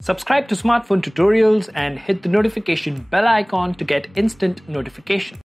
Subscribe to Smartphone2torials and hit the notification bell icon to get instant notification.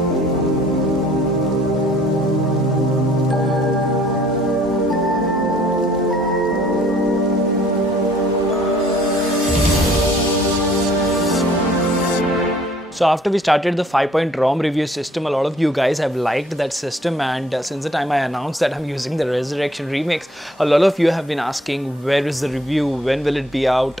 So after we started the 5-point ROM review system, a lot of you guys have liked that system. And uh, since the time I announced that I'm using the Resurrection Remix, a lot of you have been asking where is the review, when will it be out,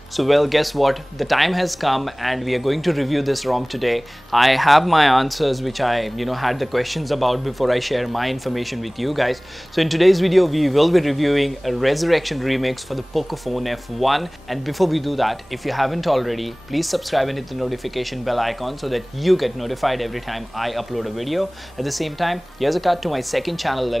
so well, guess what? The time has come and we are going to review this ROM today. I have my answers which I, you know, had the questions about before I share my information with you guys. So in today's video, we will be reviewing a Resurrection remix for the Pocophone F1. And before we do that, if you haven't already, please subscribe and hit the notification bell icon so that you get notified every time I upload a video. At the same time, here's a cut to my second channel that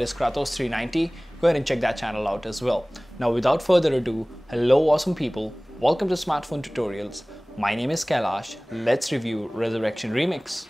is Kratos390. Go ahead and check that channel out as well. Now, without further ado, hello awesome people Welcome to Smartphone2torials. My name is Kailash. Let's review Resurrection Remix.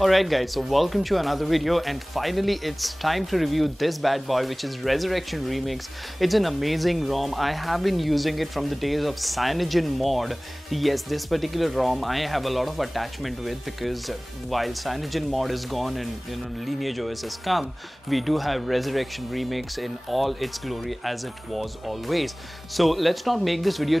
Alright guys, so welcome to another video and finally it's time to review this bad boy which is Resurrection Remix. It's an amazing ROM. I have been using it from the days of CyanogenMod. Yes, this particular ROM I have a lot of attachment with because while CyanogenMod is gone and you know Lineage OS has come, we do have Resurrection Remix in all its glory as it was always. So let's not make this video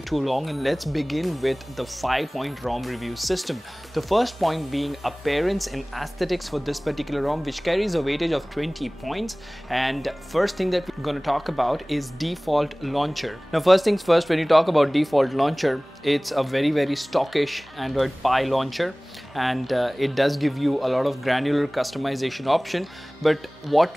too long and let's begin with the 5 point ROM review system. The first point being appearance and aesthetics for this particular ROM which carries a weightage of 20 points. And first thing that we're going to talk about is default launcher. Now first things first when you talk about default launcher it's a very very stockish Android Pie launcher. And uh, it does give you a lot of granular customization option. But what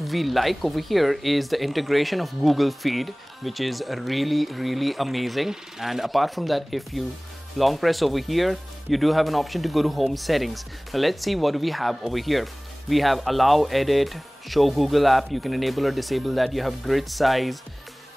we like over here is the integration of Google Feed which is really really amazing. And apart from that if you long press over here you do have an option to go to home settings. Now let's see what do we have over here. We have allow edit show google app. You can enable or disable that. You have grid size.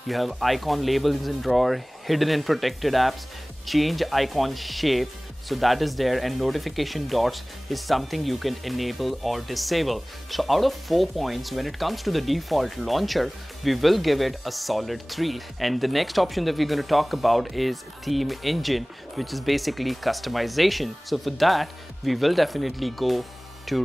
You have icon labels in drawer hidden and protected apps. Change icon shape so that is there and notification dots is something you can enable or disable. So out of four points when it comes to the default launcher we will give it a solid three. And the next option that we're going to talk about is theme engine which is basically customization. So for that we will definitely go to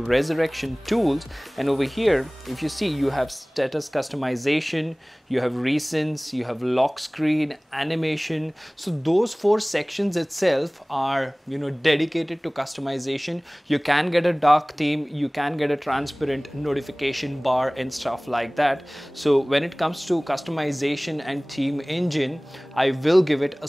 resurrection tools. And over here if you see you have status customization you have recents you have lock screen animation. So those four sections itself are you know dedicated to customization. You can get a dark theme you can get a transparent notification bar and stuff like that. So when it comes to customization and theme engine i will give it a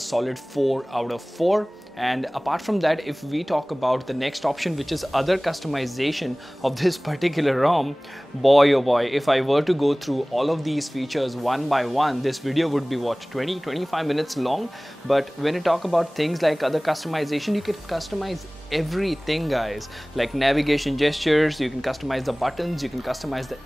solid 4 out of 4 and apart from that, if we talk about the next option, which is other customization of this particular ROM, boy oh boy, if I were to go through all of these features one by one, this video would be what, 20, 25 minutes long. But when you talk about things like other customization, you can customize everything guys. Like navigation gestures you can customize the buttons you can customize the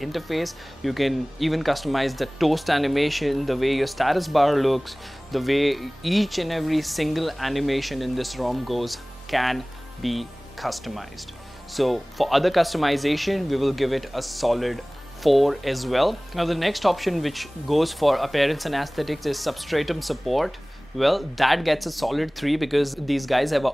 interface you can even customize the toast animation the way your status bar looks the way each and every single animation in this ROM goes can be customized. So for other customization we will give it a solid 4 as well. Now the next option which goes for appearance and aesthetics is substratum support well that gets a solid three because these guys have an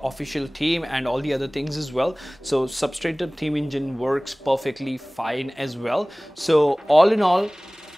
official team and all the other things as well. So substratum theme engine works perfectly fine as well. So all in all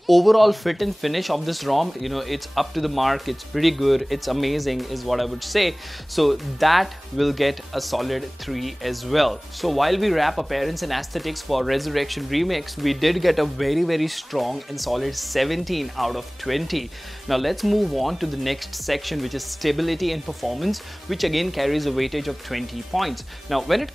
overall fit and finish of this ROM, you know, it's up to the mark, it's pretty good, it's amazing is what I would say. So that will get a solid 3 as well. So while we wrap appearance and aesthetics for Resurrection Remix, we did get a very very strong and solid 17 out of 20. Now let's move on to the next section which is stability and performance which again carries a weightage of 20 points. Now when it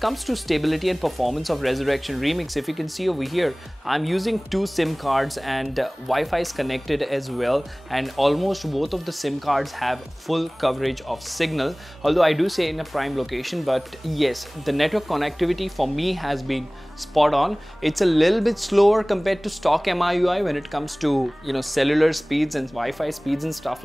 comes to stability and performance of Resurrection Remix, if you can see over here, I'm using two SIM cards and uh, Wi-Fi is connected as well and almost both of the SIM cards have full coverage of signal. Although I do say in a prime location but yes the network connectivity for me has been spot on. It's a little bit slower compared to stock MIUI when it comes to you know cellular speeds and Wi-Fi speeds and stuff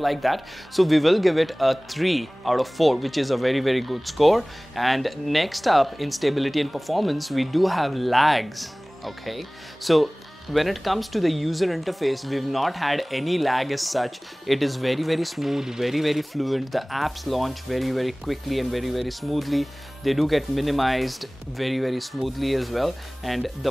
like that. So we will give it a 3 out of 4 which is a very very good score. And next up in stability and performance we do have lags okay? So when it comes to the user interface we've not had any lag as such. It is very very smooth very very fluent. The apps launch very very quickly and very very smoothly. They do get minimized very very smoothly as well. And the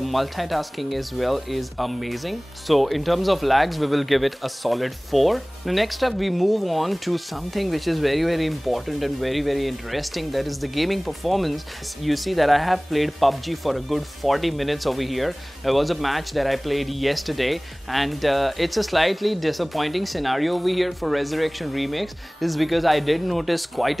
multitasking as well is amazing. So in terms of lags we will give it a solid 4 now next up we move on to something which is very very important and very very interesting. That is the gaming performance. You see that I have played PUBG for a good 40 minutes over here. There was a match that I played yesterday and uh, it's a slightly disappointing scenario over here for Resurrection Remix this is because I did notice quite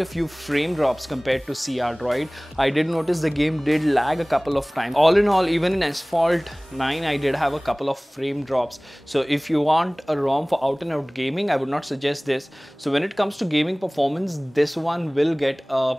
a few frame drops compared to crDroid I did notice the game did lag a couple of times. All in all, even in Asphalt 9, I did have a couple of frame drops. So if you want a ROM for out and out gaming, I would not suggest this. So when it comes to gaming performance, this one will get a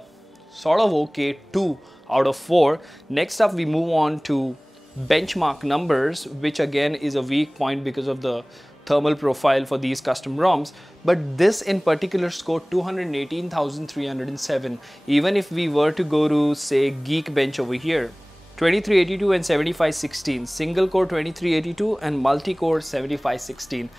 sort of okay 2 out of 4. Next up, we move on to benchmark numbers, which again is a weak point because of the thermal profile for these custom ROMs. But this in particular scored 218,307 even if we were to go to say Geekbench over here 2382 and 7516 single core 2382 and multi-core 7516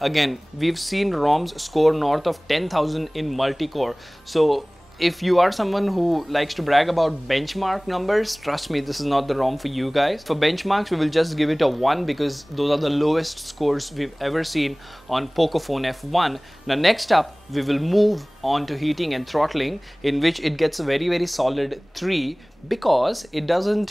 again we've seen ROMs score north of 10,000 in multi-core so if you are someone who likes to brag about benchmark numbers, trust me, this is not the ROM for you guys. For benchmarks, we will just give it a 1 because those are the lowest scores we've ever seen on Pocophone F1. Now next up, we will move on to heating and throttling in which it gets a very very solid 3 because it doesn't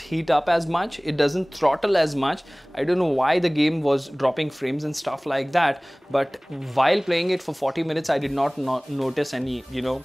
heat up as much, it doesn't throttle as much. I don't know why the game was dropping frames and stuff like that but while playing it for 40 minutes I did not, not notice any you know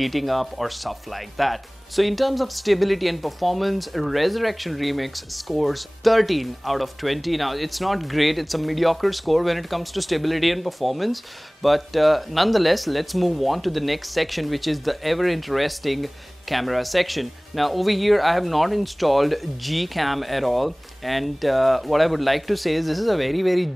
heating up or stuff like that. So in terms of stability and performance, Resurrection Remix scores 13 out of 20. Now it's not great, it's a mediocre score when it comes to stability and performance, but uh, nonetheless, let's move on to the next section which is the ever interesting camera section. Now over here I have not installed Gcam at all and uh, what I would like to say is this is a very very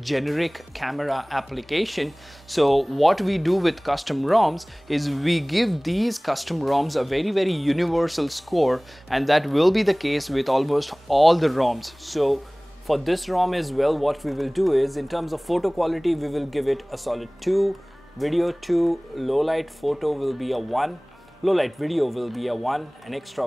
generic camera application. So what we do with custom ROMs is we give these custom ROMs a very very universal score and that will be the case with almost all the ROMs. So for this ROM as well what we will do is in terms of photo quality we will give it a solid 2, video 2, low light photo will be a 1 low light video will be a 1 and extra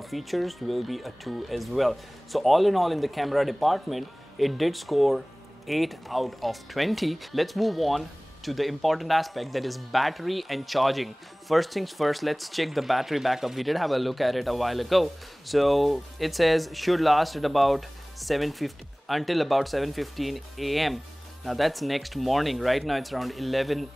features will be a 2 as well. So all in all in the camera department, it did score 8 out of 20. Let's move on to the important aspect that is battery and charging. First things first, let's check the battery backup. We did have a look at it a while ago. So it says should last at about 750 until about 7:15 a.m. Now that's next morning. Right now it's around 11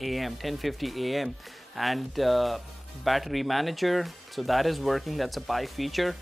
a.m. 10:50 a.m. and uh, battery manager. So that is working. That's a Pie feature.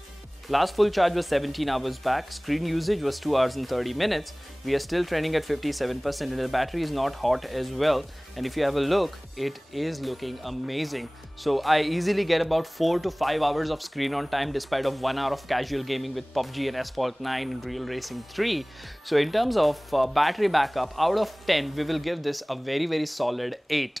Last full charge was 17 hours back. Screen usage was 2 hours and 30 minutes. We are still trending at 57% and the battery is not hot as well. And if you have a look it is looking amazing. So I easily get about 4 to 5 hours of screen on time despite of 1 hour of casual gaming with PUBG and Asphalt 9 and Real Racing 3 so in terms of uh, battery backup out of 10 we will give this a very very solid 8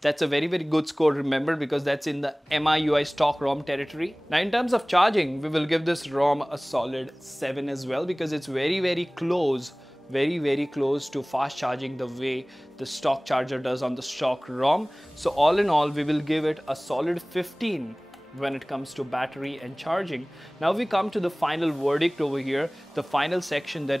that's a very, very good score, remember, because that's in the MIUI stock ROM territory. Now, in terms of charging, we will give this ROM a solid 7 as well, because it's very, very close, very, very close to fast charging the way the stock charger does on the stock ROM. So all in all, we will give it a solid 15 when it comes to battery and charging. Now we come to the final verdict over here, the final section that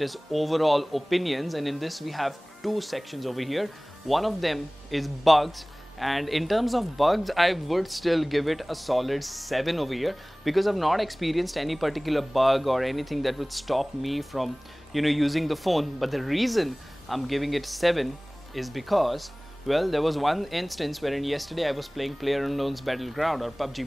is overall opinions. And in this, we have two sections over here. One of them is bugs and in terms of bugs I would still give it a solid 7 over here because I've not experienced any particular bug or anything that would stop me from you know using the phone but the reason I'm giving it 7 is because well there was one instance wherein yesterday I was playing PlayerUnknown's Battleground or PUBG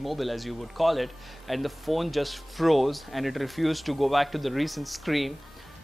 Mobile as you would call it and the phone just froze and it refused to go back to the recent screen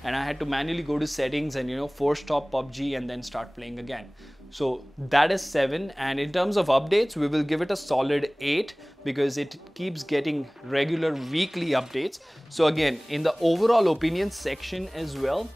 and I had to manually go to settings and you know force stop PUBG and then start playing again. So that is 7 and in terms of updates we will give it a solid 8 because it keeps getting regular weekly updates. So again in the overall opinions section as well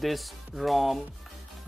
this ROM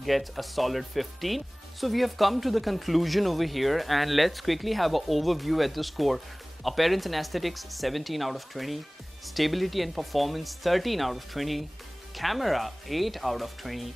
gets a solid 15. So we have come to the conclusion over here and let's quickly have an overview at the score. Appearance and aesthetics 17 out of 20, stability and performance 13 out of 20, camera 8 out of 20,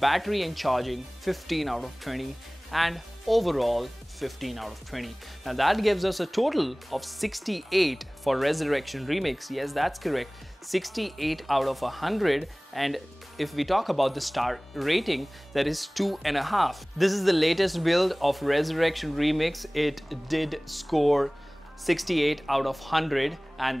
battery and charging 15 out of 20 and overall 15 out of 20. Now that gives us a total of 68 for Resurrection Remix. Yes, that's correct. 68 out of 100 and if we talk about the star rating, that is two and a half. This is the latest build of Resurrection Remix. It did score 68 out of 100 and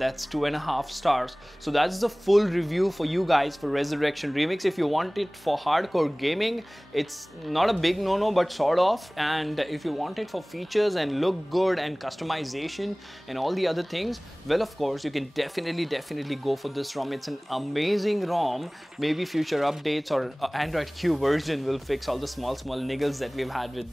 that's two and a half stars. So that's the full review for you guys for resurrection remix. If you want it for hardcore gaming it's not a big no-no but sort of. And if you want it for features and look good and customization and all the other things well of course you can definitely definitely go for this rom. It's an amazing rom. Maybe future updates or uh, android q version will fix all the small small niggles that we've had with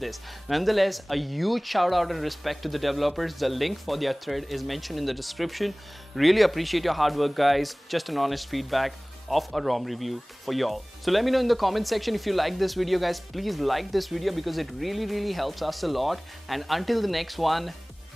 this. Nonetheless a huge shout out and respect to the developers. The link for their thread is mentioned in the description Really appreciate your hard work guys. Just an honest feedback of a ROM review for y'all. So let me know in the comment section if you like this video guys. Please like this video because it really really helps us a lot. And until the next one,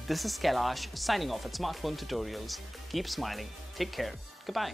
this is Kailash signing off at Smartphone2torials. Keep smiling. Take care. Goodbye.